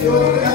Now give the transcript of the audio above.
Senhor.